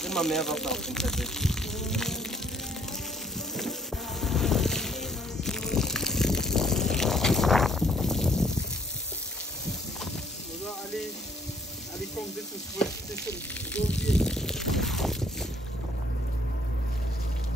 immer mehr Wasser auf dem Teppich.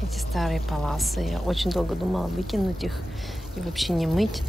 Эти старые паласы. Я очень долго думала выкинуть их и вообще не мыть.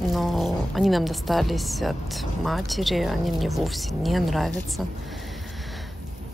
Но они нам достались от матери. Они мне вовсе не нравятся.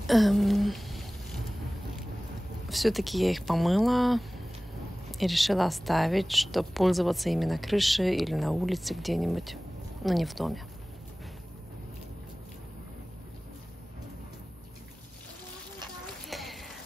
Эм... Все-таки я их помыла и решила оставить, чтобы пользоваться ими на крыше или на улице где-нибудь, но не в доме.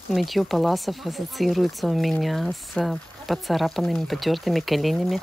Мытье паласов ассоциируется у меня с поцарапанными, потертыми коленями.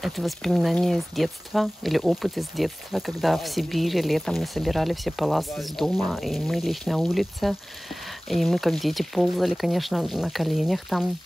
Это воспоминание с детства или опыт из детства, когда в Сибири летом мы собирали все паласы из дома и мыли их на улице. И мы, как дети, ползали, конечно, на коленях там,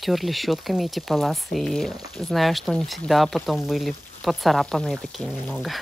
терли щетками эти паласы. И зная, что они всегда потом были поцарапанные такие немного.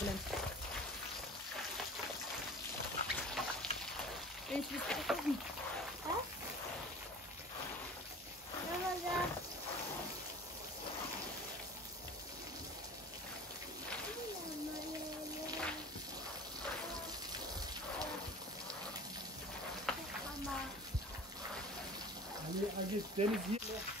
Ali, Ali, Deniz,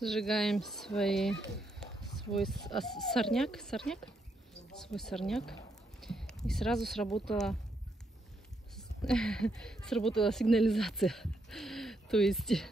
Сжигаем свои, свой а, сорняк, сорняк, свой сорняк. И сразу сработала, сработала сигнализация. То есть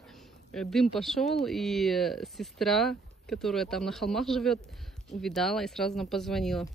э, дым пошел, и сестра, которая там на холмах живет, увидала и сразу нам позвонила.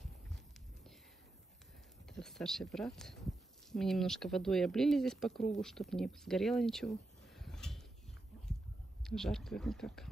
Это старший брат. Мы немножко водой облили здесь по кругу, чтобы не сгорело ничего. Жарко видно как.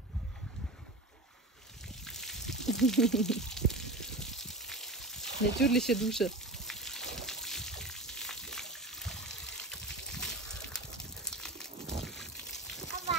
Papa.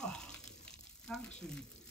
Papa. Dankeschön.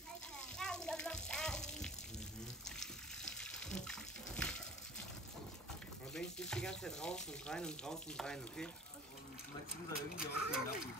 Aber wenn ich nicht die ganze Zeit raus und rein und raus und rein, okay? Und mein da irgendwie aus dem Lappen.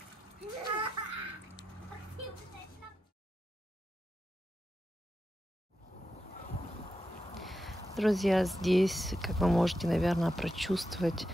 Друзья, здесь, как вы можете, наверное, прочувствовать,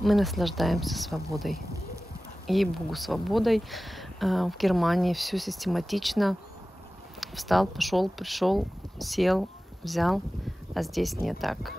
мы наслаждаемся свободой. Ей-богу, свободой. Э, В Германии все систематично. Встал, пошел, пришел, сел, взял. А здесь не так.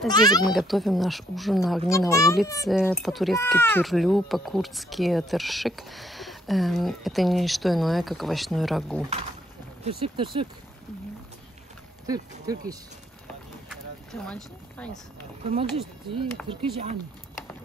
А Здесь мы готовим наш ужин на огне на улице, по-турецки тюрлю, по-курдски тершик. Эм, Это не что иное, как овощной рагу. Tırşık tırşık. Türk, Turkish. Kurmancı değil, Turkish yani.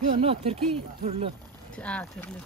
Yok, no, Turkey türlü.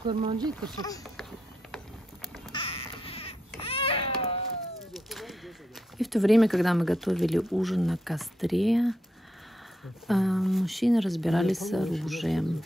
Kurmancı tırşık. И в время, когда мы готовили ужин на костре, э, мужчины разбирались с оружием.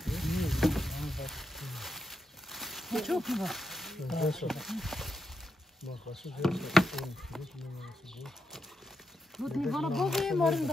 Bu değil bana bu bir morun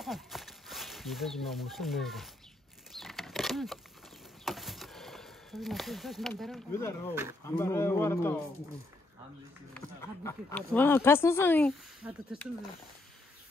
Wow, kasnı sen. Hadi tırsın mı?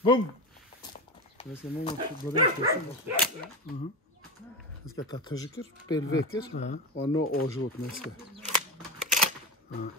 Bum. Mesela ne yok böyle istiyorsun. Hı hı. Mesela katajıkır, pelvekir. Onu ojuk mesela.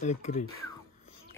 Ekri.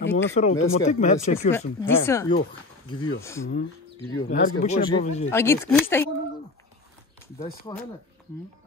Ama ondan sonra otomatik mi hep çekiyorsun? Ha, yok, gidiyor. Hı hı. Gidiyor. Her bu şey yapabilecek. Aa gitmiş de. Daysko hele.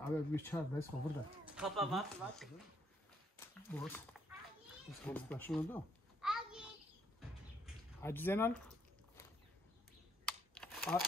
Abi bir çar daysko burada. Kapa var. Bas. Hastalaşıyordu. Hadi Zenan. Ha.